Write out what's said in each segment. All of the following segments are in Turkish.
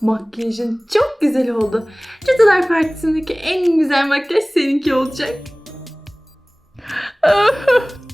Makyajın çok güzel oldu. Cadılar Partisi'ndeki en güzel makyaj seninki olacak.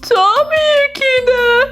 Tabii ki de.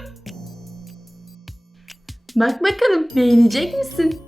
Bak bakalım beğenecek misin?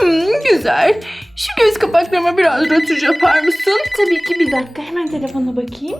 Hmm, güzel. Şu göz kapaklarıma biraz rötuş yapar mısın? Tabii ki bir dakika. Hemen telefona bakayım.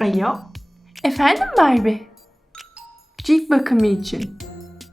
Alo. Efendim Barbie? Cilt bakımı için.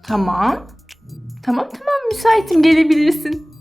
Tamam. Tamam tamam müsaitim gelebilirsin.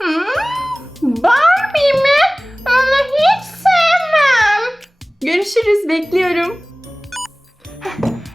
Hmm, Barbie mi? Onu hiç sevmem. Görüşürüz bekliyorum.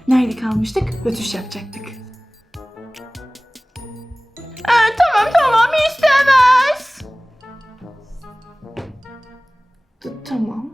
Nerede kalmıştık? Rötuş yapacaktık. Aa, tamam tamam istemez. T- Tamam.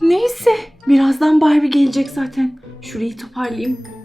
Neyse, birazdan Barbie gelecek zaten. Şurayı toparlayayım.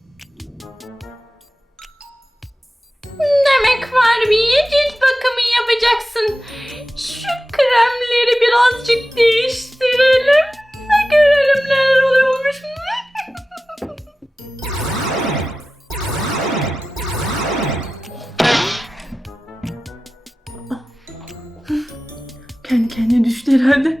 Kendi kendine düştü herhalde.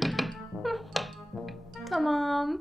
Tamam.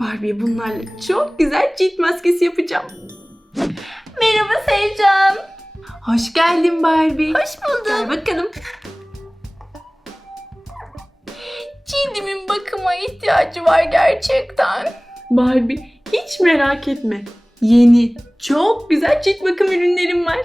Barbie bunlarla çok güzel cilt maskesi yapacağım. Merhaba Sevcan. Hoş geldin Barbie. Hoş bulduk. Gel bakalım. Cildimin bakıma ihtiyacı var gerçekten. Barbie hiç merak etme. Yeni çok güzel cilt bakım ürünlerim var.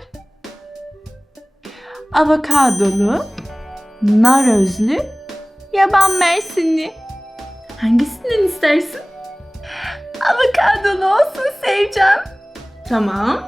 Avokadolu, nar özlü, yaban mersinli. Hangisinden istersin? Avokadolu olsun Sevcan. Tamam.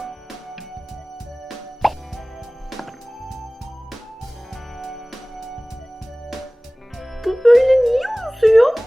Bu böyle niye uzuyor?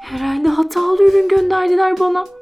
Herhalde hatalı ürün gönderdiler bana.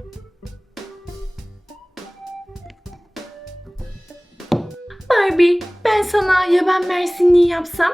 Barbie, ben sana yaban mersinliği yapsam.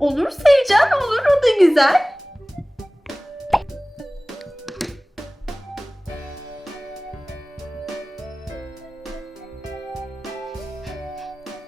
Olur Sevcan, olur o da güzel.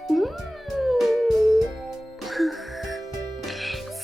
Hmm.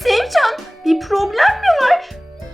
Sevcan, bir problem mi var?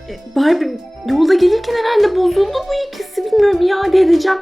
E, Barbie, yolda gelirken herhalde bozuldu bu ikisi. Bilmiyorum, iade edeceğim.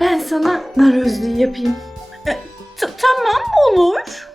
Ben sana nar özlüğü yapayım. Tamam, olur.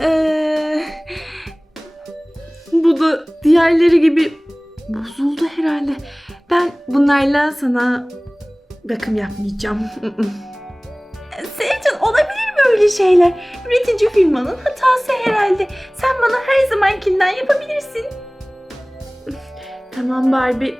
Ee, bu da diğerleri gibi bozuldu herhalde. Ben bunlarla sana bakım yapmayacağım. Sevcan olabilir böyle şeyler. Üretici firmanın hatası herhalde. Sen bana her zamankinden yapabilirsin. Tamam Barbie.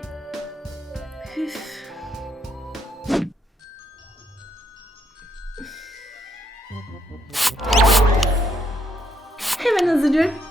Üf. Hemen hazırlıyorum.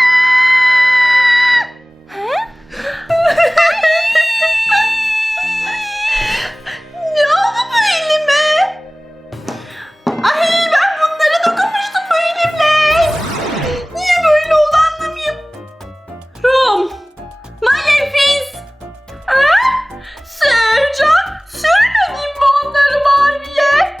Sercan sürmedin mi onları Barbie'ye?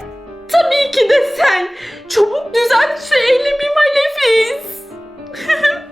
Tabii ki de sen. Çabuk düzelt şu elimi Malefiz.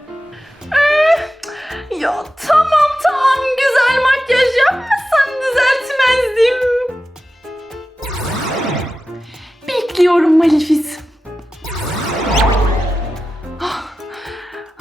Ya tamam tamam güzel makyaj yapmasan düzeltmezdim. Bekliyorum Malefiz. Ah,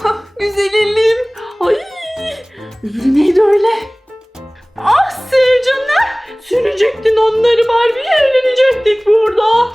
ah. Ay, öbürü neydi öyle? Ah Sevcan'a sürecektin onları Barbie evlenecektik burada.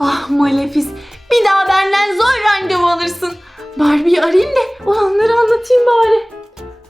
Ah Malefiz bir daha benden zor randevu alırsın. Barbie'yi arayayım da olanları anlatayım bari.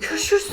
Görüşürüz.